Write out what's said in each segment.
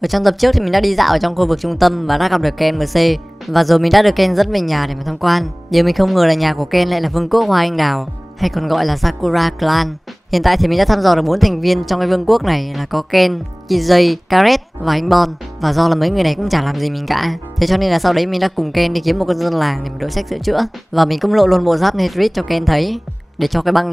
Ở trong tập trước thì mình đã đi dạo ở trong khu vực trung tâm và đã gặp được Ken MC Và rồi mình đã được Ken dẫn về nhà để mà tham quan. Điều mình không ngờ là nhà của Ken lại là vương quốc hoa anh đào Hay còn gọi là Sakura Clan. Hiện tại thì mình đã thăm dò được bốn thành viên trong cái vương quốc này là có Ken, KJ, Karet và anh Bon. Và do là mấy người này cũng chả làm gì mình cả. Thế cho nên là sau đấy mình đã cùng Ken đi kiếm một con dân làng để mà đổi sách sửa chữa. Và mình cũng lộ luôn bộ giáp Netrit cho Ken thấy Để cho cái băng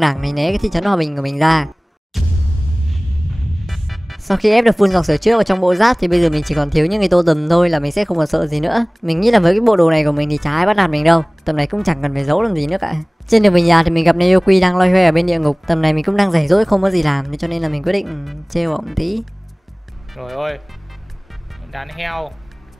đảng này né cái thị trấn hòa bình của mình ra sau khi ép được full dòng sửa chữa vào trong bộ giáp thì bây giờ mình chỉ còn thiếu những cái tô tầm thôi là mình sẽ không còn sợ gì nữa. Mình nghĩ là với cái bộ đồ này của mình thì chả ai bắt nạt mình đâu. Tầm này cũng chẳng cần phải giấu làm gì nữa cả. Trên đường về nhà thì mình gặp Naoki đang loay hoay ở bên địa ngục. Tầm này mình cũng đang rảnh rỗi không có gì làm nên cho nên là mình quyết định trêu ổng tí. Rồi ơi Đàn heo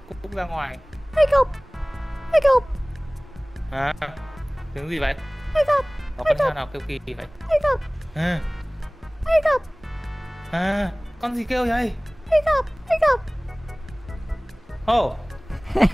Cút cút ra ngoài Hey cục. Hey cục. À Tiếng gì vậy Hey cục. Có con heo nào kêu kỳ vậy Hey cục. À Hey cục. À Con gì kêu vậy Hey cục. Hey cục. Ồ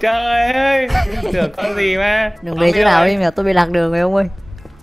Trời ơi Tưởng con gì mà Đừng về chỗ nào đi mà tôi bị lạc đường rồi ông ơi.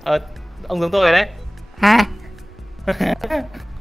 Ờ Ông giống tôi rồi đấy Ha.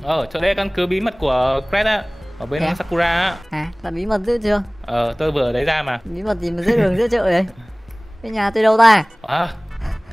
Ờ chỗ đây căn cứ bí mật của Cred á Ở bên à? Sakura á À, là bí mật dữ chưa? Ờ tôi vừa ở đấy ra mà Bí mật gì mà giữa đường giữa chợ đấy? Cái nhà tôi đâu ta? À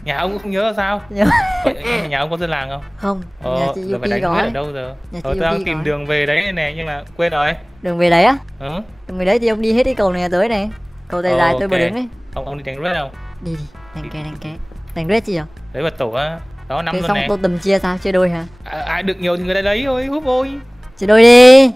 Nhà ông cũng không nhớ là sao Nhớ. Vậy nhà ông có dân làng không? Không, nhà Ờ, chị giờ phải Yuki đánh có. ở đâu giờ? Nhà chị Ờ, tôi đang Yuki tìm có. đường về đấy này nhưng mà quên rồi. Đường về đấy á? Ừ. Đường về đấy thì ông đi hết cái cầu này tới này. Cầu dài Ờ, dài tôi vừa ok. đứng đấy. Ông ông đi đánh red không? Đi đi, đánh ke đánh ke. Đánh red gì à? Đấy vật tổ á. Đó năm luôn xong này. tôi tầm chia sao? Chia đôi hả? À, ai được nhiều thì người ta lấy thôi, húp ôi. Chia đôi đi.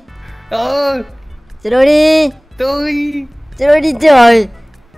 Ờ, Chia đôi đi. tôi. Chia đôi đi trời.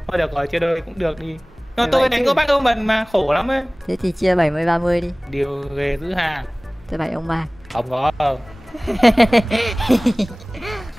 Thôi được rồi, chơi đôi cũng được đi. Như tôi đánh có bác ông mình mà khổ lắm ấy. Thế thì chia 70 30 đi. Điều về giữ hàng. Tôi bảy ông ba. Ông có.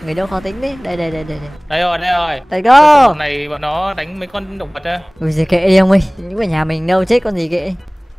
Người đâu khó tính đấy. Đây đây đây đây đây. Đây rồi, đây rồi. Cái go. này bọn nó đánh mấy con động vật á. Ui giời kệ đi ông ơi. Những cái nhà mình đâu chết con gì kệ.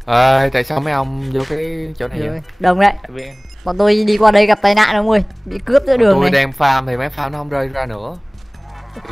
Ờ, tại sao mấy ông vô cái chỗ này vậy? Đồng đấy. Vì Bọn tôi đi qua đây gặp tai nạn ông ơi. Bị cướp giữa đường tôi này. đang farm thì mấy farm nó không rơi ra nữa.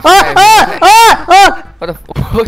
Ơ ơ ơ ơ.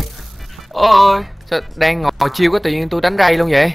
Ôi, sao đang ngồi chiêu có tự nhiên tôi đánh ray luôn vậy?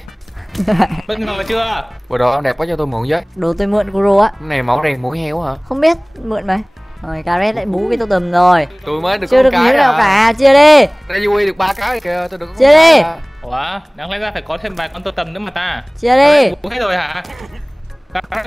bất ngờ chưa? Bộ đồ ông đẹp quá cho tôi mượn với. Đồ tôi mượn Kuro á. Cái này mẫu đèn mũi heo hả? Không biết mượn mà. Rồi Gareth lại bú cái tô tầm rồi. Tôi mới được Chưa được cái miếng nào à. cả, chia đi. Ra vui được ba cái kìa, tôi được có Chia cái đi. à. Ủa, đáng lẽ ra phải có thêm vài con tô tầm nữa mà ta. Chia đi. Bú hết rồi hả?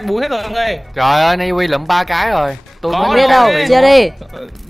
Bú hết rồi ông ơi. Trời ơi, nay quy lụm ba cái rồi. Tôi Không biết đâu, chia đi.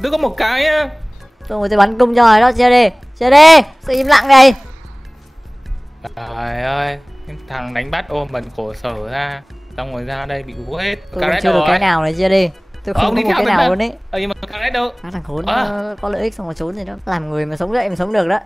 Đứa có một cái á. Tôi ngồi tôi bắn cung cho rồi đó, chia đi. Chia đi. Sao im lặng đây? Trời ơi, cái thằng đánh bắt ôm mình khổ sở ra. Xong rồi ra đây bị bú hết. Tôi còn chưa được cái rồi? nào này chia đi. Tôi không ông có một cái nào luôn ấy. Ờ nhưng mà Carrot đâu? Các thằng khốn À. nó có lợi ích xong rồi trốn gì đó. Làm người mà sống dậy mà sống được đó.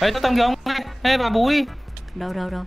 Ấy tao tông kìa ông. Ê vào bú đi. Đâu đâu đâu.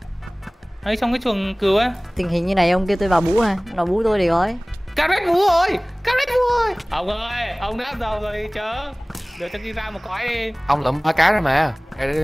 Ấy trong cái chuồng cừu á. Tình hình như này ông kêu tôi vào bú ha. Nó bú tôi thì gói. Carrot bú rồi. Carrot bú rồi. Ông ơi, ông đã giàu rồi chớ. Đưa cho Kira một cái đi. Ông lụm ba cái rồi mà.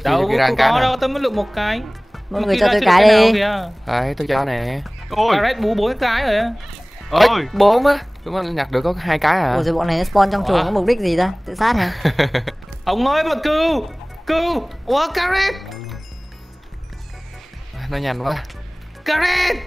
Đâu cho Kira có một cái có nè. đâu, tôi mới lượm một cái. Mọi người cho tôi cái đi. Đây, tôi cho nè. Ôi, Carrot bú bốn cái rồi. Ôi, bốn á. Tôi mới nhặt được có hai cái à. Ủa rồi bọn này spawn trong chuồng có mục đích gì ta? Tự sát hả? Ông ơi mà cừu. Cừu. Ủa Carrot. Nó nhanh quá. Carrot.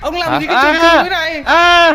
Ông làm Hả? gì cái chuồng À. cừu thế này? à,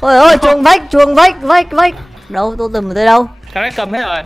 Ôi ôi chuồng vách, chuồng vách, vách, vách. Đâu, tôi tìm tôi đâu? Carrot cầm hết rồi.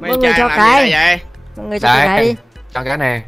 Mọi người cho cái. Mọi người cho tôi cái đi. Cho cái nè.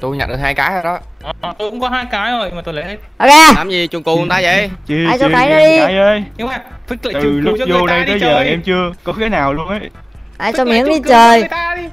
Tôi nhặt được hai cái rồi đó. Ờ, tôi cũng có hai cái rồi mà tôi lấy hết. Ok. làm gì chuồng cù người ta vậy chia, Ai cho cái đi? cái ơi Nhưng mà phải lại từ lúc vô đây tới giờ em chưa có cái nào luôn ấy Ai cho miếng đi chung trời. người ta đi.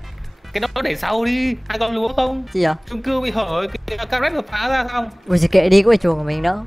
Cái đó để sau đi. Hai con lúa không? Gì à? Chung cư bị hở cái carrot hợp phá ra xong. Ui kệ đi có phải chuồng của mình đâu.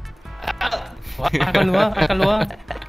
Ủa, hai con lúa, hai con lúa.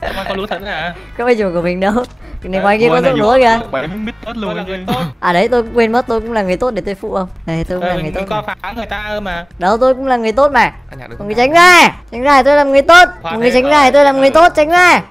Hai con lúa thật hả? Có phải chuồng của mình đâu. Cái này ngoài kia có ruộng lúa kìa. bảy miếng mít hết Tôi luôn là người tốt. À đấy tôi quên mất tôi cũng là người tốt để tôi phụ không. Này tôi cũng là Ờ, người mình tốt. mà. phá người ta ơ mà. Đâu tôi cũng là người tốt mà. Anh Mọi người tránh ra. Tránh ra tôi làm người tốt. Mọi người tránh ra tôi làm người tốt, tránh ra.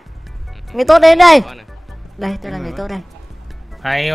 Người tốt đến đây. Đây tôi là người tốt đây. Hay.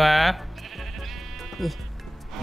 Gì?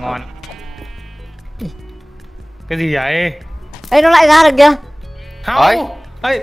Ngon. Cái gì vậy? Ê nó lại ra được kìa. Không. Ê.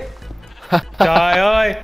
Trời ơi.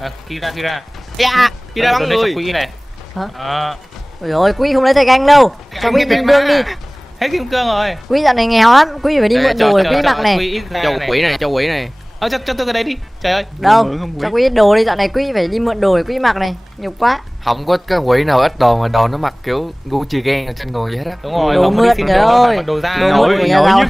À, Kira Kira. dạ đi ra Tôi bắn người quỷ này. Hả? À, Ôi rồi quỹ không lấy thạch anh đâu. Cho bình đương ma. đi. hết kim cương rồi quý dạo này nghèo lắm quý phải đi mượn đồ để quý mặc này Cho quỷ này, cho quỷ này Ờ, cho, cho tôi cái đấy đi. Trời ơi. Đâu? Cho quý đồ đi dạo này quý phải đi mượn đồ để quý mặc này. Nhục quá. Không có cái quỷ nào ít đồ mà đồ nó mặc kiểu Gucci gang ở trên người vậy hết á. Đúng rồi Đồ không mượn, trời đồ, ơi. đồ ra Đồ nổi mượn nổi nhất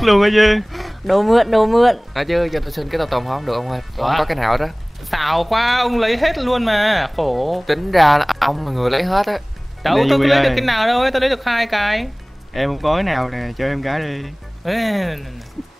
luôn á chứ. Đồ mượn đồ mượn. Nói chứ cho tôi xin cái tàu tùm không được ông ơi? Không có cái nào đó xạo quá ông lấy hết luôn mà. Khổ. Tính ra là ông là người lấy hết á. Đâu tôi có lấy được cái nào đâu ấy tôi lấy được hai cái. Em không có cái nào nè cho em cái đi. Ê,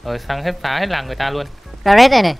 rồi sang hết phá hết làng người ta luôn Gareth này này.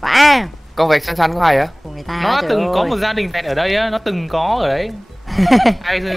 Wow Con vẹt xanh xanh của ai vậy? của người ta nó trời từng có ơi. một gia đình vẹn ở đây á nó từng có ở đấy. Ai ai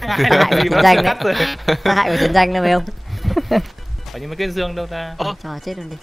Hại của chiến tranh tác hại của chiến tranh đâu phải không? Ở những mấy cái dương đâu ta? Cho chết luôn đi.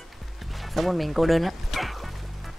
Sống một mình cô đơn lắm.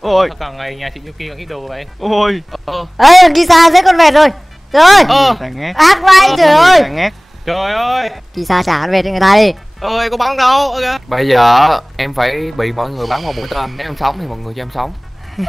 Ôi. Cả ngày nhà chị Yuki còn ít đồ vậy? Ôi. Ờ, ê Kisa giết con vẹt rồi. Trời ơi. Ờ. ác vai trời ơi. Tàn ngát trời ơi! Kisa trả con vẹt cho người ta đi? Ơi có bắn đâu ok. Bây giờ em phải bị mọi người bắn một mũi tên Nếu em sống thì mọi người cho em sống.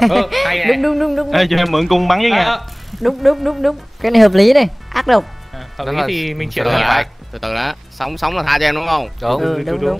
Ừ, hay đúng đúng đúng đúng. Ê cho em mượn cung bắn với à, nha. À, đúng đúng đúng đúng. Cái này hợp lý này. Ác độc. À, hợp Đó lý thì mình chịu Bạc. từ từ đã. Sống sống là tha cho em đúng không? Đúng. Ừ đúng, đúng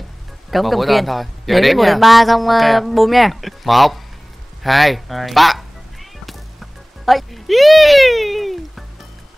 cấm cầm kiên thôi. Giờ đến đếm một nha. đến ba xong Ok. uh, bùm nha. Một Hai Hai. Ba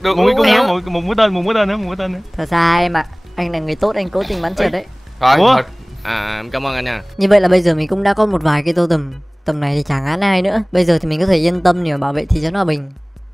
Được một cái cung nữa một, một mũi tên một mũi tên nữa một mũi tên nữa thật ra em ạ anh là người tốt anh cố tình bắn trượt đấy. Rồi Ủa? à em cảm ơn anh nha. Như vậy là bây giờ mình cũng đã có một vài cái tô tầm tầm này thì chẳng án ai nữa. Bây giờ thì mình có thể yên tâm nhờ bảo vệ thị trấn hòa bình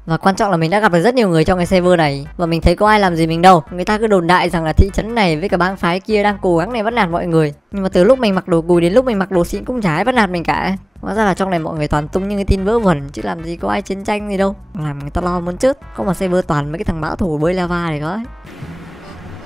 và quan trọng là mình đã gặp được rất nhiều người trong cái server này. Và mình thấy có ai làm gì mình đâu. Người ta cứ đồn đại rằng là thị trấn này với cả bang phái kia đang cố gắng để bắt nạt mọi người. Nhưng mà từ lúc mình mặc đồ cùi đến lúc mình mặc đồ xịn cũng chả ai bắt nạt mình cả. Hóa ra là trong này mọi người toàn tung những cái tin vớ vẩn chứ làm gì có ai chiến tranh gì đâu. Làm người ta lo muốn chết. Có một server toàn mấy cái thằng bão thủ bơi lava này có ấy.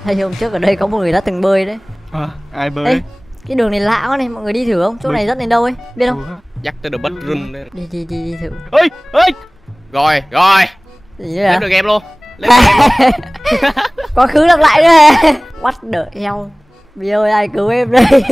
hay hôm trước ở đây có một người đã từng bơi đấy. À, ai bơi? Ê, cái đường này lạ quá này. Mọi người đi thử không? Chỗ này dẫn đến đâu ấy. Biết không? Dắt tới the bedroom đấy đi đi đi đi thử. Ê ê rồi rồi. Lấy được game luôn. Lấy game luôn. quá khứ lặp lại nữa what the hell? Bi ơi ai cứu em đây?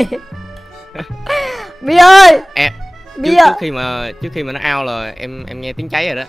Bi ơi! Em- bi trước, trước khi mà trước khi mà nó out là em em nghe tiếng cháy rồi đó.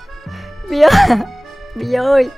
Bi ơi! Bi ơi!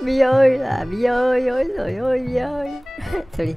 Bi ơi là bi ơi ơi trời ơi bi ơi. Thôi đi.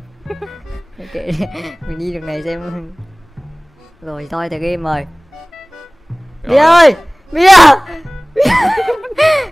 Ok đi. Mình đi đường này xem. Rồi thôi thì game rồi. Bi ơi! Bi ơi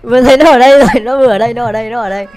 vừa thấy nó ở đây rồi nó vừa ở đây nó ở đây nó ở đây.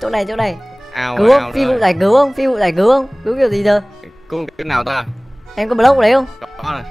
Chỗ này chỗ này. Out cứu rồi, không phi vụ rồi. giải cứu không? Phi vụ giải cứu không? Cứu kiểu gì giờ? Cứu cái nào ta? Em có block đấy không? Đó này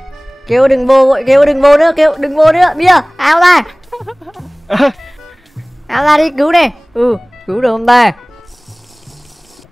kêu đừng vô kêu đừng vô nữa kêu đừng vô nữa. Bia áo ra. Áo ra đi cứu này. Ừ cứu được không ta?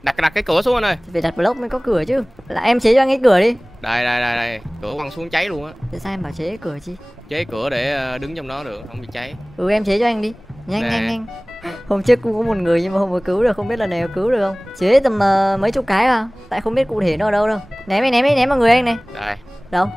Đặt đặt cái cửa xuống anh ơi. Phải đặt block mới có cửa chứ. Là em chế cho anh cái cửa đi đây đây đây đây. Cửa quăng xuống cháy luôn á. Tại sao em bảo chế cửa chi chế cửa để ờ, đứng trong đó được không bị cháy. Ừ em chế cho anh đi. Nhanh Nè. nhanh nhanh. Hôm trước cũng có một người nhưng mà không có cứu được không biết là này có cứu được không? Chế tầm ờ, mấy chục cái à? Tại không biết cụ thể nó ở đâu đâu. Ném đi ném đi ném vào người anh này. Đây. Đâu?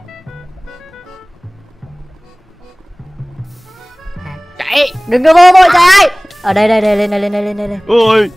Chạy! Đừng có vô vội trời ở đây đây đây lên đây lên đây lên đây lên ôi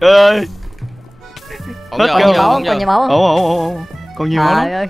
ơi. Ổn Hết chưa? cơ. ổn còn nhiều ổn máu không ồ ồ ồ còn nhiều lắm. trời ơi.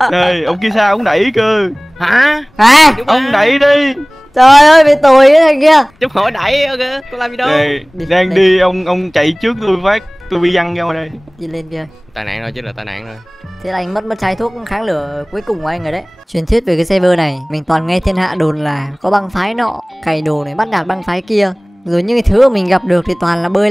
Đây ông kia sao ông đẩy cơ. Hả? À ông đẩy đi. Trời ơi bị tồi cái thằng kia chúc hỏi đẩy ok có làm gì đâu. Đây đang đi. đi ông ông chạy trước tôi phát tôi bị văng ra ngoài đây. Đi lên kia tai nạn rồi chứ là tai nạn rồi. Thế là anh mất mất chai thuốc kháng lửa cuối cùng của anh rồi đấy. Truyền thuyết về cái server này mình toàn nghe thiên hạ đồn là có băng phái nọ cày đồ này bắt nạt băng phái kia rồi những cái thứ mà mình gặp được thì toàn là bơi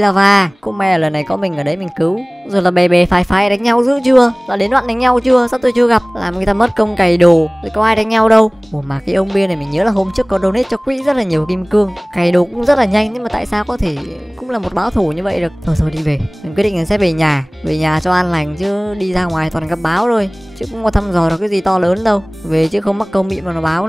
lava. Cũng may là lần này có mình ở đấy mình cứu. Rồi là bè bè phái phái đánh nhau dữ chưa? Là đến đoạn đánh nhau chưa? Sao tôi chưa gặp? Làm người ta mất công cày đồ. Rồi có ai đánh nhau đâu? Ủa mà cái ông bia này mình nhớ là hôm trước có donate cho quỹ rất là nhiều kim cương. Cày đồ cũng rất là nhanh, nhưng mà tại sao có thể cũng là một báo thủ như vậy được? Thôi thôi, đi về. Mình quyết định là sẽ về nhà. Về nhà cho an lành chứ đi ra ngoài toàn gặp báo thôi. Chứ cũng có thăm dò được cái gì to lớn đâu. Về chứ không mắc công bị mà nó báo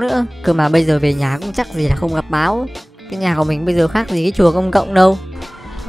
nữa. Cơ mà bây giờ về nhà cũng chắc gì là không gặp báo cái nhà của mình bây giờ khác gì cái chùa công cộng đâu.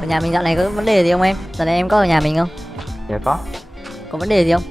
Ở nhà mình dạo này có vấn đề gì không em? Dạo này em có ở nhà mình không? Dạ có. Có vấn đề gì không?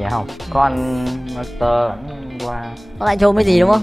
Dạ không. Có anh master ảnh qua. Có lại trộm cái gì đúng không?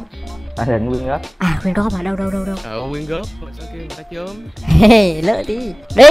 Anh định nguyên góp. À khuyên góp à? Đâu đâu đâu đâu? Ờ nguyên góp. Mà sao kêu người ta chớm hey, lỡ tí đi.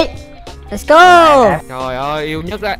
Let's go. Trời ơi yêu nhất đấy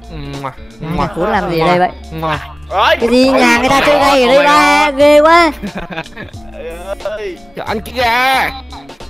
nhà cuốn làm gì ở đây vậy? Rồi cái gì? Nhà người ta chơi ngay ở đây ba. Ghê quá. Trời, anh kia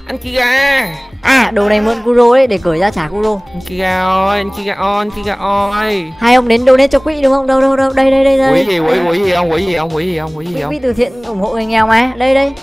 anh Kira À đồ này mượn Kuro đấy để gửi ra trả Kuro anh Kira ơi anh Kira ơi anh Kira ơi. Hai ông đến donate cho quỹ đúng không? Đâu đâu đâu đây đây đây đây. Quỷ gì quỷ quỷ gì không quỷ gì không quỹ gì không quỷ gì Quỹ, không? quỹ từ thiện ủng hộ người nghèo mà. Đây đây.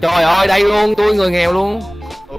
Trời ơi đây luôn tôi người nghèo luôn.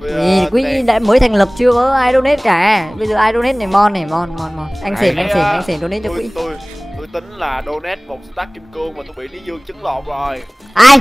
Gì quỹ đã mới thành lập chưa có ai donate cả. Bây giờ ai donate này Mon này Mon Mon Mon. Anh xỉn anh xỉn anh xỉn donate cho tôi, quỹ. tôi tôi tính là donate một stack kim cương mà tôi bị Lý Dương trứng lột rồi. Ai?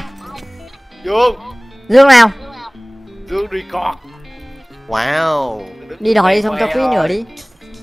Dương. Dương nào Dương record. Wow. Đi đòi đi xong cho rồi. nửa đi.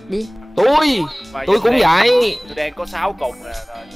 Đi. Tôi Mà tôi cũng đang- vậy. Tôi đang có 6 cục nè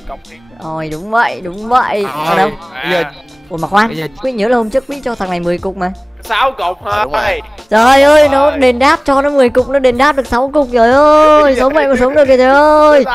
công hiến. Rồi đúng vậy đúng vậy. Ở đâu? bây giờ Ủa mà khoan giờ Quỹ nhớ là hôm trước quỹ cho thằng này 10 cục mà. 6 cục đúng rồi. thôi Trời ơi nó đền đáp cho nó 10 cục nó đền đáp được 6 cục trời ơi. Sống vậy mà sống được kìa trời ơi.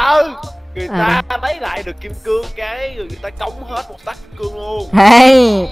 người À, ta lấy lại được kim cương cái người ta cống hết một stack kim cương luôn. Hey.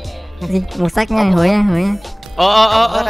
Gì một sách nha hứa nha hứa nha Ờ ờ ờ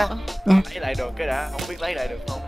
ờ. lấy lại được cái đã không biết lấy lại được không?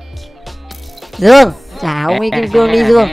Dương trả ông ấy kim cương đi Dương.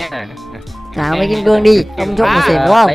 Trả ông ấy kim cương đi ông trộm một xỉn đúng không?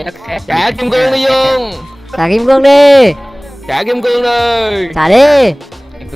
Trả kim cương đi dương. Trả kim cương đi. Trả kim cương đi. Trả đi.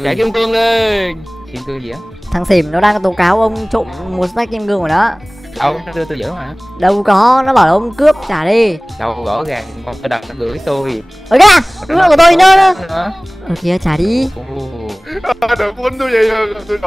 Trả kim cương đi. Kim cương gì á thằng xỉm nó đang tố cáo ông trộm một sách kim cương của nó đâu nó đưa tôi giữ mà đâu có nó bảo là ông cướp trả đi. Đâu rõ ràng con tôi đặt nó gửi tôi ở kìa gương của tôi nữa. nữa ở kia trả đi. Đừng quýnh tôi vậy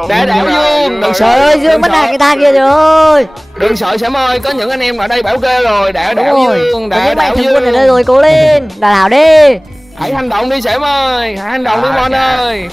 Đã đảo Dương, đừng ơi dương bắt nạt người ta kia trời ơi. Đừng sợ sẻm ơi có những anh em ở đây bảo kê rồi. Đã đúng đảo rồi. Dương có đã đảo quân ở dương. đây rồi cố lên. Đà đảo đi. Hãy hành động đi sẻm ơi. Hãy hành động đi À, mon dạ. ơi.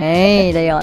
Ê, đây rồi.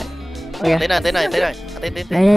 Tới này tới này tới này đây đây đây đây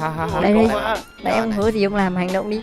À, đây. đây. Đây em hứa gì ông làm hành động đi.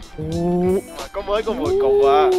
Có mới có 10 cục à.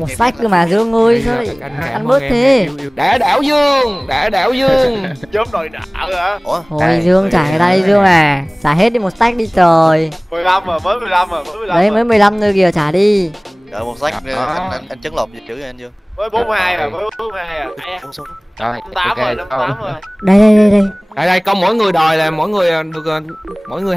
Một sách cơ mà dương ơi sao lại ăn bớt thế? đã đảo dương đã đảo dương. Nhóm đòi đạo hả? Ủa? Thôi dương trả người ta đi dương à. Trả hết đi một stack đi trời. 15 mà mới 15 mà mới 15 đấy mới 15 thôi kìa trả đi Đợi một sách Đó. anh, anh, anh chấn lột chữ anh chưa? Mới 42 mà mới 42 à. À, Ủa sao rồi 58 ok, rồi 58 rồi. Đây đây đây đây. Đây đây công mỗi người đòi là mỗi người được ờ, mỗi người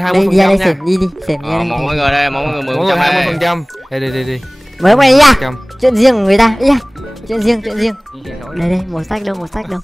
hai mươi đây phần đi ra đây nha. đi đi xỉm đi ra Ờ, đây mọi người đây, mọi người mười mỗi người trăm hai mươi đây. phần trăm. Đây đi đi đi mới đi ra trăm chuyện riêng của người ta đi ra chuyện riêng chuyện riêng. Đây đây một sách đâu một sách đâu.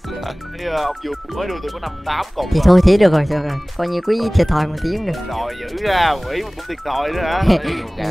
Ờ, ông Dũng mới đưa tôi có 58 cục thì à. thôi thế được rồi được rồi. Coi như quý thiệt thòi một tí cũng được. Đòi giữ ra quỷ mà cũng thiệt thòi nữa hả?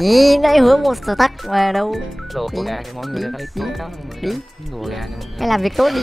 Ý nãy hứa một stack mà đâu. Lùa Đi, gà cho mọi người đi, đi, đi. lùa gà cho mọi người. hãy làm việc tốt đi.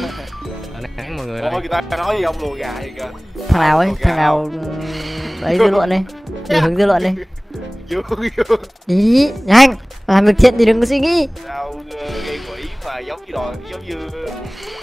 Nắng mọi người người ta nói gì ông lùa gà gì kìa? Thằng nào ấy thằng nào đấy dư luận đây để hướng dư luận đây Dương Dương đi đi nhanh. Làm việc thiện thì đừng có suy nghĩ. Sao ờ, gây quỷ mà giống như đòi giống như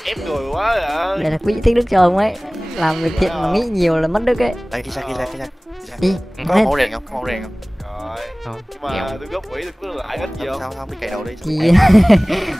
ép người quá vậy đây là quỹ tích đức cho ông ấy. Làm việc thiện mà nghĩ nhiều là mất đức ấy. Đây đi xa đi xa đi xa đi Có mẫu rèn không? Có mẫu rèn không? rồi. Thôi, nhưng mà nghèo. tôi góp quỷ tôi có lại ít gì Sao không? sao không đi cày đầu đi.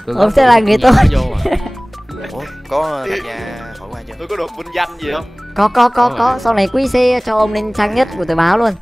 Tôi ông sẽ là người tốt Vô à. Ủa có tham gia hội qua chưa? tôi có được vinh danh gì không? Có có có có. Sau này quỹ sẽ cho ông lên trang nhất của tờ báo luôn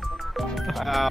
à,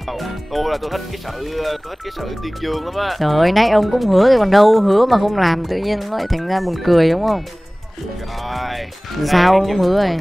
tôi là tôi thích cái sự tôi thích cái sự tiên dương lắm á. Trời ơi nãy ông cũng hứa rồi còn đâu hứa mà không làm tự nhiên nó lại thành ra buồn cười đúng không? Rồi sao ông cũng hứa rồi.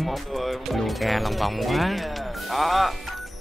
Lùa gà lòng vòng quá. đó.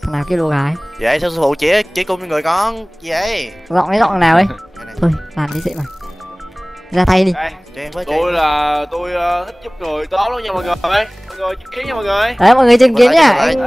Thằng nào kia lùa gái? Vậy sao sư phụ chỉ chỉ cung cho người con? Vậy? giọng đấy giọng nào ấy. Cái thôi làm đi dậy mà ra tay đi. Đây em với tôi là tôi ờ, thích giúp người. Tốt lắm nha mọi người. Mọi người chứng kiến nha mọi người. Đấy mọi người chứng kiến Lại, anh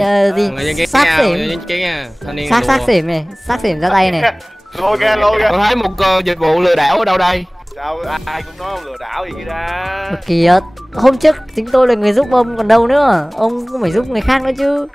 ờ, gì? Sát nha, xỉm chứng kiến nha. Thanh niên sát sát xỉm này sát xỉm ra tay này lôi ra lôi ra tôi thấy một ờ, dịch vụ lừa đảo ở đâu đây? Sao ai cũng nói ông lừa đảo gì kia ra Ơ kìa. Hôm trước chính tôi là người giúp ông còn đâu nữa. Ông cũng phải giúp người khác nữa chứ.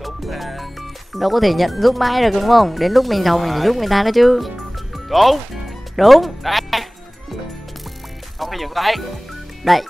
Đúng đâu có thể nhận giúp mãi được đúng không? Đến lúc mình giàu mình phải giúp người ta nữa chứ. Đúng đúng. Đây không hay nhận tay đậy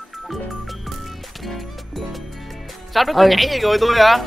sao nó cứ Ơi. nhảy về người tôi hả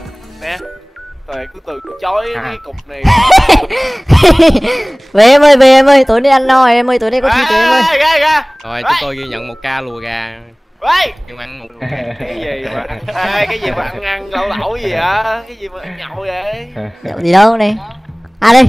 nè Trời cứ từ chói À. cái cục này. Về em ơi về em ơi tối nay ăn no em ơi tối nay có thịt rồi em ơi. Ra ra Rồi chúng tôi ghi nhận một ca lùa gà. Ê, Nhưng ăn một cái gì mà Ê, cái gì mà ăn ăn lẩu lẩu gì vậy cái gì mà ăn nhậu vậy? Nhậu gì đâu này. À đây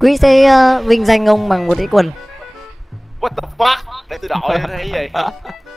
quý sẽ ờ, vinh danh ông bằng một cái quần. What the fuck? Để tôi đổi thấy gì?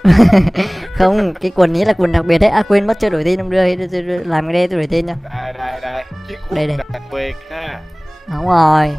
Không cái quần ấy là quần đặc biệt đấy. À quên mất chưa đổi tên ông đưa, đưa, đưa, đưa làm cái đây tôi đổi tên nha đây đây đây. Chiếc Đây, đây. đặc biệt ha. Đúng rồi.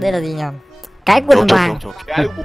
Đây là gì nhỉ? Cái quần chuột, vàng.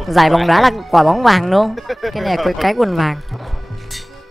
giải bóng đá là quả bóng vàng đúng không? Cái này là cái, quần vàng.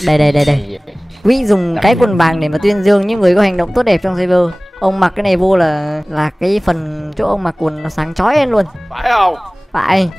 Đây đây đây đây. Quỹ dùng cái quần vàng để mà tuyên dương những người có hành động tốt đẹp trong server ông mặc cái này vô là là cái phần chỗ ông mặc quần nó sáng chói lên luôn. Phải không? Phải.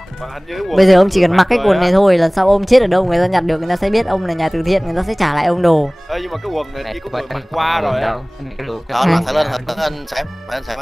Bây giờ ông chỉ cần mặc cái quần này thôi lần sau ông chết ở đâu người ta nhặt được người ta sẽ biết ông là nhà từ thiện người ta sẽ trả lại ông đồ. Ê, nhưng mà cái quần này chỉ có người mặc qua rồi á. đâu Cái này cái lượt đó là phải lên hình lên anh xem phải anh xem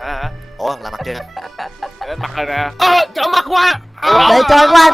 à, ủa là mặt chưa? Để mặc rồi nè. Ờ, cho mặt qua.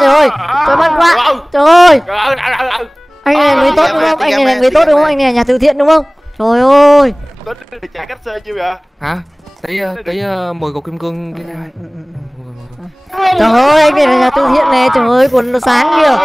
trời ơi. Chói mắt quá trời ơi Trời ơi, trời ơi, trời ơi. anh này là người tốt đúng không? anh này là người tốt đúng không? anh này là nhà từ thiện đúng không trời ơi! Tính thì chạy cách xe chưa vậy? Hả? Tí ờ, tí uh, mười cục kim cương kia nè. trời ơi anh này là nhà từ thiện này trời ơi quần nó sáng kìa.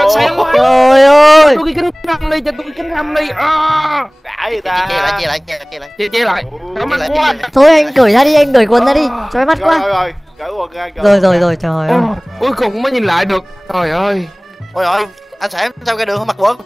Trời ơi tôi cái kính râm đi cho tôi cái kính râm đi. À. đã che ta. Lại che lại che lại che lại. Che che lại. Cảm ơn che quá. lại. thôi anh cởi ra đi anh cởi quần ra đi. Chói mắt quá. rồi rồi. Cởi quần ra rồi rồi ra. rồi trời ơi. cuối cùng mới nhìn lại được. Trời ơi. Ôi rồi anh xem sao cái đường không mặc quần?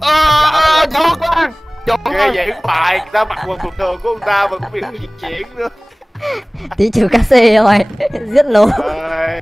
À, chót quá vậy hoài người ta mặc quần bình thường của người ta mà cũng bị di chuyển nữa. Tí trừ cá xê rồi giết lỗ Ơi,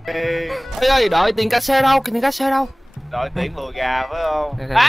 ơi ơi đợi tiền cà xe đâu tiền cà xe đâu. Đội tuyển lùa gà phải không? Đây, đây, đây.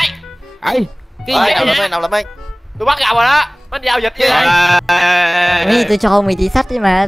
ấy ấy cái gì nào làm ơi nào làm ơi tôi bắt gặp rồi đó bánh giao dịch gì vậy Ê, tôi cho mày tí sắt đi mà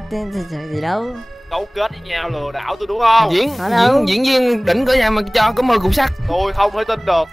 gì đâu. Cấu kết với nhau lừa đảo tôi đúng không? Diễn diễn diễn viên đỉnh cỡ nhà mà cho có mười cục sắt. Tôi không thể tin được.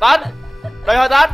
Tính đi thôi tính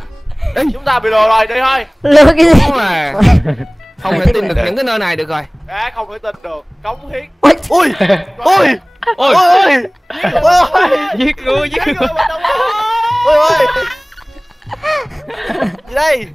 Đi. chúng ta bị lừa rồi đi thôi. Lừa cái gì? Đúng là không thể tin được những cái nơi này được rồi. Á không thể tin được. Cống hiến. Ôi. Ui ui ôi. Ôi. Ôi. Giết người. Giết người. Ôi ôi gì đây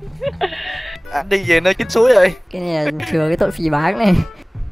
anh đi về nơi chính suối rồi cái này là chừa cái tội phỉ báng này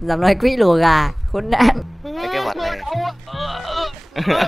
dám nói quỹ lùa gà khốn nạn. Cái kế hoạch này.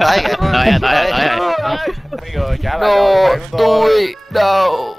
Tới kìa tới rồi tới rồi tới rồi mấy người trả lại đồ tôi đâu?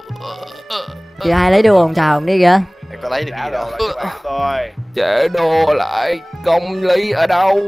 Thì ai lấy đồ ông chào ông đi kìa. Em có lấy được gì đồ. đâu tôi trả đồ lại công lý ở đâu?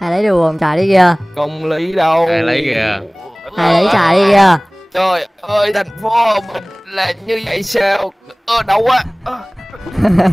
Ai lấy đồ ông trả đi kìa. Công lý đâu? Ai lấy kìa. Ai lấy trả đi kìa. Trời ơi thành phố mình là như vậy sao? Ơ đâu á. Ơ.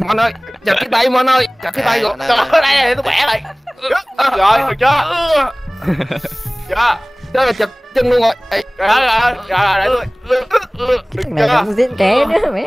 mon ơi chặt cái tay mon ơi chặt cái tay rồi À, trời ơi đây này tôi bẻ lại rồi được chưa chưa đó là chặt chân luôn rồi. Ê, rồi rồi rồi rồi thằng này cũng diễn ké nữa mẹ.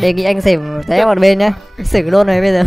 Đề nghị anh xỉm té một bên nhá. Xử luôn rồi bây giờ.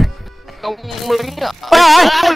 Công lý à. ôi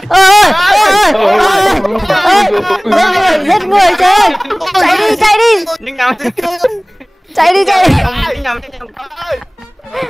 ôi ôi ôi giết người trời ơi chạy đi chạy đi. Nhưng nào chạy đi chạy đi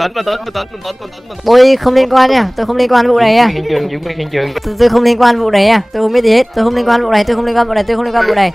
tấn mà tấn mà tấn mà tấn mà tấn. Mà tôi không liên quan nha tôi không liên quan vụ này nha. Hiện trường diễn viên hiện trường. Tôi, tôi không liên quan vụ này nha tôi không biết gì hết tôi không liên quan vụ này tôi không liên quan vụ này tôi không liên quan vụ này.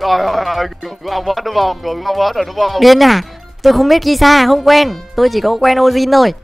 Rồi rồi rồi ông hết đúng không? Người của ông hết rồi đúng không? Điên à tôi không biết Kisa không quen. Tôi chỉ có quen Ozin thôi.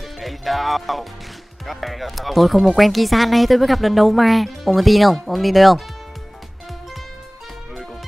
Rồi không tôi không có quen Kisa này tôi mới gặp lần đầu mà. Ông có tin không? Ông tin tôi không?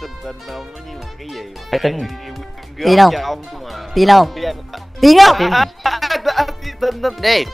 Tin tin đâu nó như là cái gì mà tin Tin đâu? cho ông mà tin không Tin không đi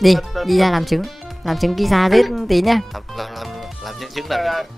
đi đi ra làm chứng làm chứng Kisa giết tí nhá. Làm làm làm, làm nhân chứng làm chứng.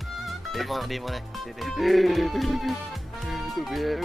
đi mua đi mua đây. Đi đi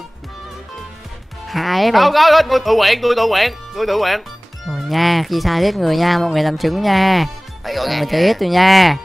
hại em không không không tôi tự nguyện tôi tự nguyện tôi tự nguyện. Rồi nha Kisa giết người nha mọi người làm chứng nha. Mọi người chơi hết rồi nha.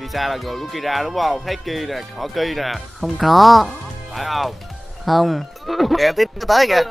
Kisa là người của Kira đúng không? Thấy Ki nè họ Ki nè. Không có. Phải không? Không. Kìa tiếp tới kìa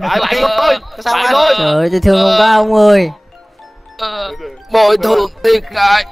phải lại thôi sao anh thôi trời ơi tôi thương ông các ông ơi. Bồi thường thiệt hại.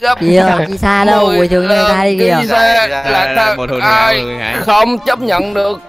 Gấp kìa Kisa đâu? bồi thường người ta đi kìa. Kì ra là thường ai không chấp nhận được.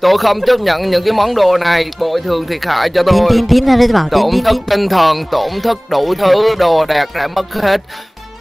Tôi không chấp nhận những cái món đồ này. Bồi thường thiệt hại cho tôi. tin tin ra đây tôi bảo tin tổn thất tin. tinh thần tổn thất đủ thứ đồ đạc đã mất hết.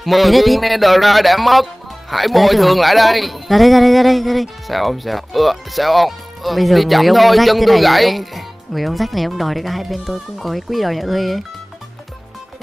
Mười viên tin. netherite đã mất. Hãy bồi thường lại đây. Ra đây ra đây ra đây ra đây. Sao ông sao? Ừ, sao ông bây giờ đi người chậm ông thôi rách chân tôi này gãy. ông người ông rách này ông đòi được cả hai bên tôi cũng có cái quỹ đòi nợ thuê ấy.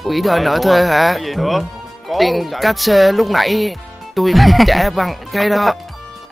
quỹ đòi nợ thuê hả? Cái gì nữa? Có tiền cát xe lúc nãy tôi trả bằng cái đó.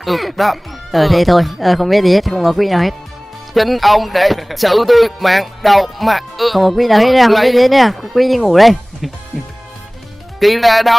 Được đó. Ờ thế thôi. Ờ không biết gì hết không có quỹ nào hết. Chính ông để xử tôi mạng đầu mà ừ, không có quỹ nào hết nha không biết gì nha. Quỹ đi ngủ đây. Kỳ ra đâu?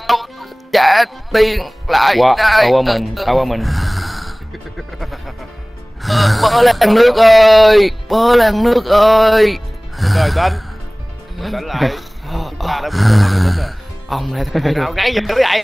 Trả tiền lại. Qua đây. qua mình qua mình bơ làng nước ơi bơ làng nước ơi. Rồi tính tỉnh lại. Chúng ta đã bị rồi rồi ông này thấy nào gì nữa vậy?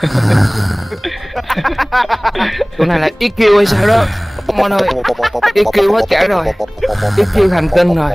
Chỗ này là EQ hay sao đó? Mon ơi. EQ hết cả rồi. EQ hành tinh rồi.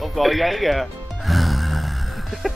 Ông coi gáy kìa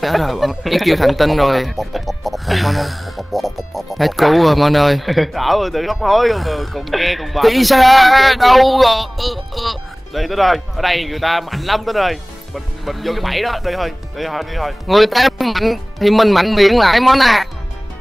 Chết rồi bọn- EQ thành tinh rồi. Mon ơi. Hết cứu rồi Mon ơi. Đảo rồi tự khóc hối rồi cùng nghe cùng bà Kỹ xa đâu rồi? Ừ, ừ. Đây tới đây. Ở đây người ta mạnh lắm tới đây. Mình mình vô cái bẫy đó. Đi thôi Đi thôi đi thôi. Người ta mạnh thì mình mạnh miệng lại Mon à.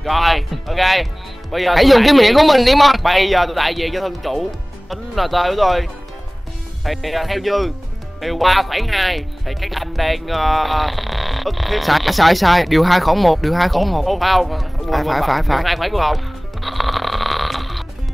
Rồi ok. Bây giờ Hãy dùng cái miệng của mình đi Mon. Bây giờ tôi đại diện cho thân chủ. Tính là tôi của tôi Thì à, theo như Thì qua khoảng 2 Thì cái anh đang uh, Sai sai sai Điều 2 khoảng 1 Điều 2 khoảng 1 Ủa, phải không? Phải, phải, phải, phải. Hai khoảng không?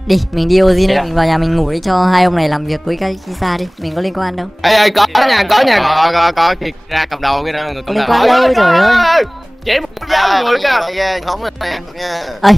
Đi, mình đi Ozin đi, Dạ. mình vào nhà mình ngủ đi cho hai ông này làm việc với cái Kisa đi, mình có liên quan đâu. Ê ê có nhà có nhà có có có thì ra cầm đầu cái đó người cầm liên quan đâu, trời ơi. Chỉ một giáo người kìa Yeah, không nè nha Ê,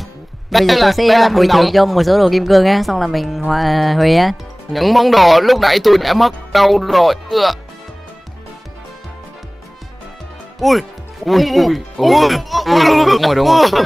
bây giờ tôi sẽ bồi thường cho một số đồ kim cương á, xong là mình hòa huề á. Những món đồ lúc nãy tôi đã mất đâu rồi ừ. Ui. Ui ui ui ui Đúng rồi đúng rồi.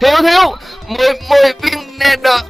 Thiếu thiếu. Mười mười viên nether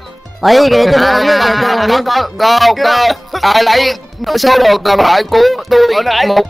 Ấy, cái đấy tôi không biết, cái đấy tôi À, không có biết. có có. Có ai lấy số đồ còn lại của tôi. Hồi nãy. một.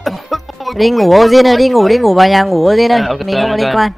Đi ngủ Ozin ơi, đi ngủ, đi ngủ vào nhà ngủ Ozin ơi, Ờ, ok, mình không có liên quan.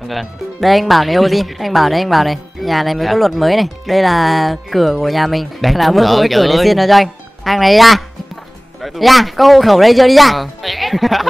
Đây anh bảo này Ozin, anh bảo đây anh bảo này, nhà này mới có luật mới này. Đây là cửa của nhà mình, Đang là bước mỗi cửa để xin nó cho anh. Hàng này đi ra, ra, có hộ khẩu đây chưa đi ra. Ờ,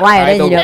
Quay ở đây Đây, gì được.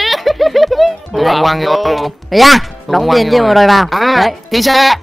quăng vô. Đi ra, đóng tiền chưa mà đòi vào. à Đấy, thì xe.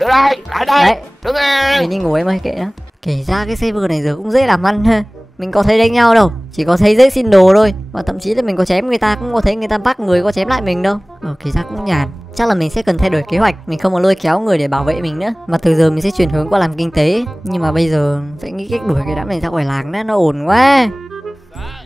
Đứng đây lại đây. Đấy. đứng yên mình đi ngủ em ơi kệ nó. Kể ra cái server này giờ cũng dễ làm ăn ha. Mình có thấy đánh nhau đâu chỉ có thấy dễ xin đồ thôi. Và thậm chí là mình có chém người ta cũng có thấy người ta bắt người có chém lại mình đâu. Ờ kể ra cũng nhàn. Chắc là mình sẽ cần thay đổi kế hoạch mình không có lôi kéo người để bảo vệ mình nữa. Mà từ giờ mình sẽ chuyển hướng qua làm kinh tế. Nhưng mà bây giờ phải nghĩ cách đuổi cái đám này ra khỏi làng đó nó ổn quá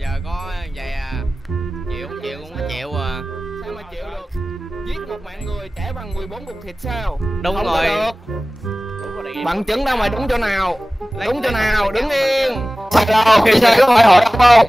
giờ có vậy à chịu không chịu cũng phải chịu à. Sao mà chịu được? Giết một mạng người trả bằng 14 cục thịt sao? Đúng không có rồi. được. Bằng chứng đâu mà đúng chỗ nào? Lấy- đúng chỗ nào? đứng yên. sao đâu kỳ xe có phải hỏi không?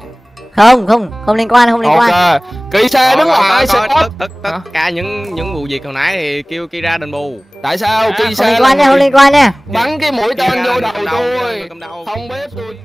không không không liên quan không liên quan. Ok kỳ xe đứng Có, có, lại có, stop tất tất tất cả những những vụ việc hồi nãy thì kêu Kira đền bù. Tại sao? Kỳ không xe liên quan nha không liên quan nha. Bắn cái mũi tên vô đầu tôi. không biết tôi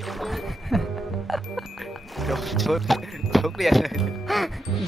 chút chút đi anh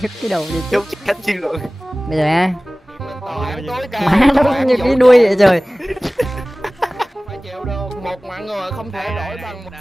nhức cái đầu đi chút chết chứ rồi. Bây giờ cao má nó như cái đuôi vậy trời chịu được một mạng người không thể đổi bằng một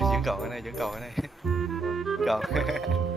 vẫn còn cái này vẫn còn cái này. Còn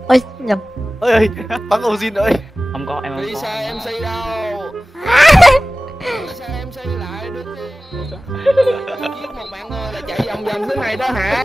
ơi nhầm. Ơi ơi bắn Ozin ơi. Không có, em không đi có. xe mc đâu. Đi xe mc lại đứng yên giết một bạn người là chạy vòng vòng thế này đó hả?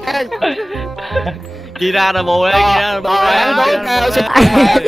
Kira đền bù đây Kira đền bù tòa án tối đây cao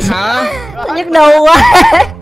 hả? Nhức đầu quá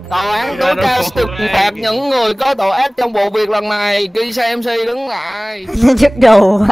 tòa án tối cao sẽ trừng phạt những người có tội ác trong vụ việc lần này. Ghi xe mc đứng lại. Nhức đầu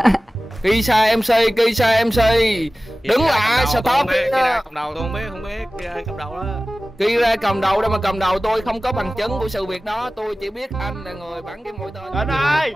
ghi xe mc ghi xe mc đứng lại stop Kira cầm đầu tôi không biết không biết cầm đầu đó. Ghi ra cầm đầu đâu mà cầm đầu tôi không có bằng chứng của sự việc đó. Tôi chỉ biết anh là người bắn cái mũi tên. Anh ơi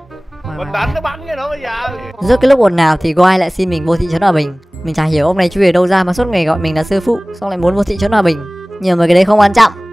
Mình đánh nó bắn cái nữa bây giờ. Giữa cái lúc ồn nào thì Guai lại xin mình vô thị trấn Hòa Bình. Mình chả hiểu ông này chui ở đâu ra mà suốt ngày gọi mình là sư phụ Xong lại muốn vô thị trấn Hòa Bình. Nhưng mà cái đấy không quan trọng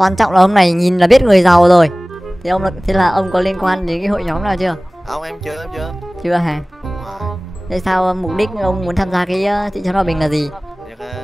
Quan trọng là ông này nhìn là biết người giàu rồi Thì ông là, thế là ông có liên quan đến cái hội nhóm nào chưa? không em chưa em chưa Chưa hả? Thế sao mục đích ông muốn tham gia cái ờ, thị trấn Hòa Bình là gì?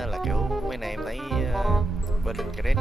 Là kiểu mấy này em thấy ờ, bên cái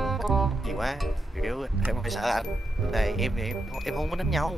nhiều quá kiểu em phải sợ anh này em thì em, em không muốn đánh nhau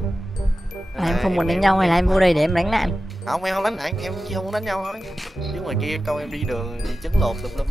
À, em không muốn đánh nhau hay là em vô đây để em đánh nạn? Không, em không đánh nạn em chỉ không muốn đánh nhau thôi. Chứ ngoài kia câu em đi đường đi chấn lột tùm lum.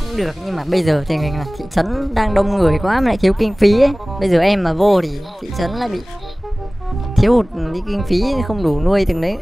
Cũng được, nhưng mà bây giờ thì là thị trấn đang đông người quá mà lại thiếu kinh phí ấy. Bây giờ em mà vô thì thị trấn lại bị thiếu hụt đi kinh phí, không đủ nuôi từng đấy.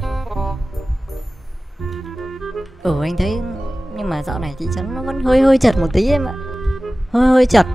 Ừ anh thấy, nhưng mà dạo này thị trấn nó vẫn hơi hơi chật một tí em ạ. Hơi hơi chật.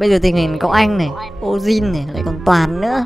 Bây giờ tình hình có anh này, Ozin này, lại còn Toàn nữa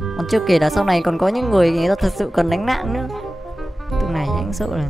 Còn chưa kể là sau này còn có những người người ta thật sự cần đánh nạn nữa Từng này anh sợ là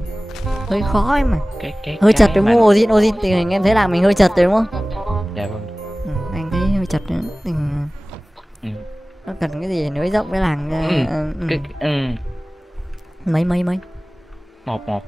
hơi khó em mà Cái, cái, Hơi chật đúng không Ozin, Ozin tình hình em thấy là mình hơi chật đúng không? Dạ vâng. Ừ, anh thấy hơi chật nữa tình Ừ. nó cần cái gì nới rộng cái làng ra Ừ, ừ. Cái, ừ. mấy mấy mấy Một một.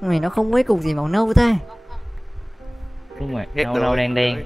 người nó không mấy cục gì màu nâu ta Đúng rồi. Ghét Nâu nâu đen đen.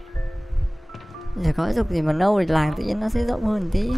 giờ có cục gì mà nâu thì làng tự nhiên nó sẽ rộng hơn tí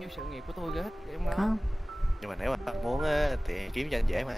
nhiêu sự nghiệp của tôi hết em Không. nhưng mà nếu mà muốn á thì kiếm cho anh dễ mà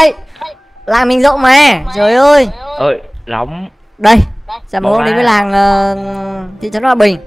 Ê, làng mình rộng mà. Trời ơi. ơi rộng Đây, chào mừng Bỏ ông đến ra. với làng ờ, thị trấn Hòa Bình.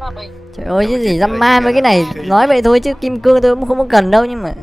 Trời ơi, chứ gì dăm ma với cái này nói vậy thôi chứ kim cương tôi cũng không có cần đâu nhưng mà.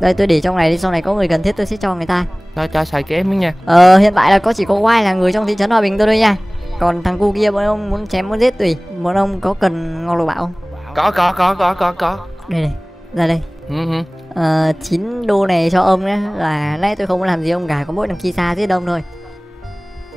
Đây tôi để trong này đi sau này có người cần thiết tôi sẽ cho người ta. Cho cho xài kém miếng nha. Ờ hiện tại là có chỉ có White là người trong thị trấn Hòa Bình tôi thôi nha. Còn thằng cu kia bọn ông muốn chém muốn giết tùy. Bọn ông có cần ngon lục bạo không? Có có có có có có. Đây này ra đây. Ừ, ừ. ờ, 9 đô này cho ông nhé là nãy tôi không làm gì ông cả có mỗi thằng Kisa giết ông thôi.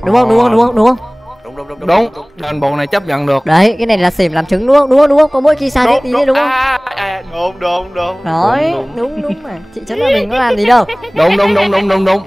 Đúng không đúng không đúng không đúng không đúng đúng đúng đúng. đền bù này chấp nhận được. Đấy cái này là xỉm làm chứng đúng không đúng không đúng không có mỗi Kisa giết tí đấy đúng. không? À, à, đúng đúng đúng. Nói đúng, đúng. đúng đúng mà. Thị trấn Hòa Bình có làm gì đâu. Đúng đúng đúng đúng đúng đúng.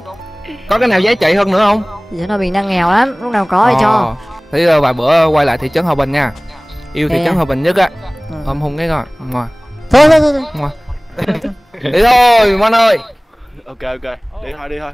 Có cái nào giá trị hơn nữa không? Thị trấn Hòa Bình đang nghèo lắm. Lúc nào có thì cho. Ờ. thế ờ, vài bữa quay lại thị trấn hòa bình nha. Yêu thị trấn à? hòa bình nhất á. Ừ. ôm hung cái coi. Ngoài thôi thôi thôi, thôi. đi thôi mon ơi. Ok ok. Đi thôi đi thôi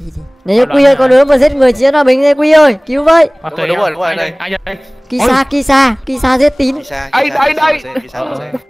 Đi, đi. Nếu Quy ơi có đứa vừa giết người chiến hòa bình đây Quy ơi. Cứu với Đúng rồi, đúng rồi, đúng rồi, Ai đây. Ai đây? Kisa Kisa Kisa giết tín. Xa, Đây, đây, xa.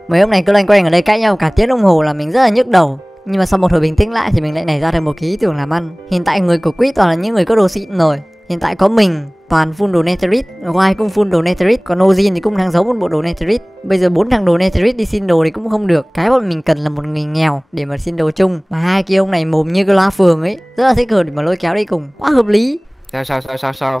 mấy hôm này cứ loanh quanh ở đây cãi nhau cả tiếng đồng hồ là mình rất là nhức đầu. Nhưng mà sau một hồi bình tĩnh lại thì mình lại nảy ra được một cái ý tưởng làm ăn. Hiện tại người của quýt toàn là những người có đồ xịn rồi. Hiện tại có mình toàn full đồ netherite White cũng full đồ netherite còn Ozin thì cũng đang giấu một bộ đồ netherite bây giờ bốn thằng đồ netherite đi xin đồ thì cũng không được. Cái bọn mình cần là một người nghèo để mà xin đồ chung. Mà hai cái ông này mồm như cái loa phường ấy rất là thích hợp để mà lôi kéo đi cùng. Quá hợp lý. Sao sao sao sao sao?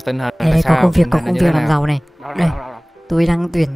Tình hình đây có công việc có công việc làm giàu này. Đây. tôi đang tuyển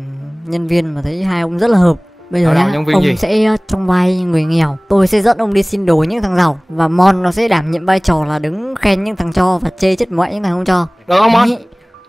nhân viên mà thấy hai ông rất là hợp bây giờ nhá ông gì? sẽ uh, trong vai người nghèo tôi sẽ dẫn ông đi xin đồ những thằng giàu và mon nó sẽ đảm nhiệm vai trò là đứng khen những thằng cho và chê chết mọi những thằng không cho được không Đấy.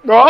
Được.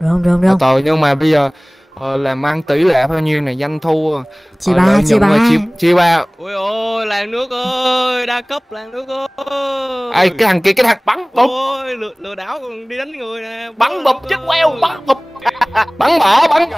được không được không được không tội nhưng mà bây giờ ờ, làm ăn tỷ lệ bao nhiêu này doanh thu chị ờ, ba lợi chị nhuận ba. chia, chia ba. Ôi ôi làng nước ơi đa cấp làng nước ơi. Ai cái thằng kia cái thằng bắn bụp ôi lừa, lừa đảo còn đi đánh người nè. Bắn bụp chết queo bắn bụp bắn bỏ bắn.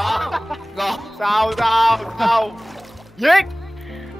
Sao sao sao? Giết.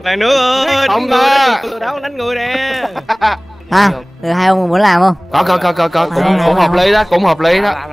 Làng nước ơi Không đánh người, lừa đảo đánh người nè à được hai ông muốn làm không? Có có có có có. Cũng À, cũng à, hợp à. lý đó cũng hợp lý đó.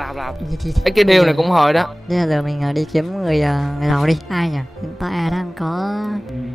Thấy cái điều này cũng hồi đó. Bây giờ giờ mình uh, đi kiếm người uh, người giàu đi. Ai nhỉ? Hiện tại đang có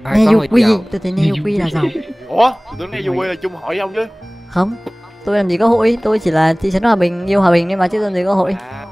giàu? Tôi thấy Neoqui là giàu. Ủa? Tôi vui là chung hội không chứ. Không. Tôi làm gì có hội. Tôi chỉ là thị trấn hòa bình yêu hòa bình nhưng mà chứ làm gì có hội. À,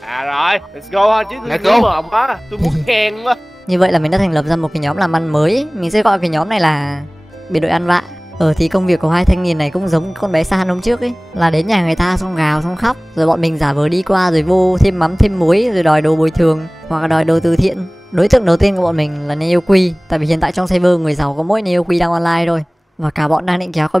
à rồi. Let's go thôi chứ tôi muốn mồm quá. Tôi muốn khen quá. Như vậy là mình đã thành lập ra một cái nhóm làm ăn mới. Mình sẽ gọi cái nhóm này là biệt đội ăn vạ Ờ thì công việc của hai thanh niên này cũng giống con bé San hôm trước ấy. Là đến nhà người ta xong gào xong khóc Rồi bọn mình giả vờ đi qua rồi vô thêm mắm thêm muối Rồi đòi đồ bồi thường hoặc là đòi đồ từ thiện. Đối tượng đầu tiên của bọn mình là Neoqui Tại vì hiện tại trong server người giàu có mỗi Neoqui đang online thôi. Và cả bọn đang định kéo qua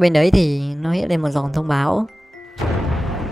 bên đấy thì nó hiện lên một dòng thông báo.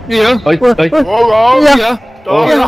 Gì gì vậy? Trời ơi.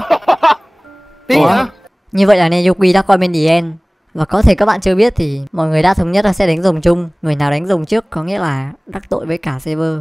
tiếng Ủa? hả? Như vậy là Neoqui đã qua bên DN và có thể các bạn chưa biết thì mọi người đã thống nhất là sẽ đánh rồng chung. Người nào đánh rồng trước có nghĩa là đắc tội với cả server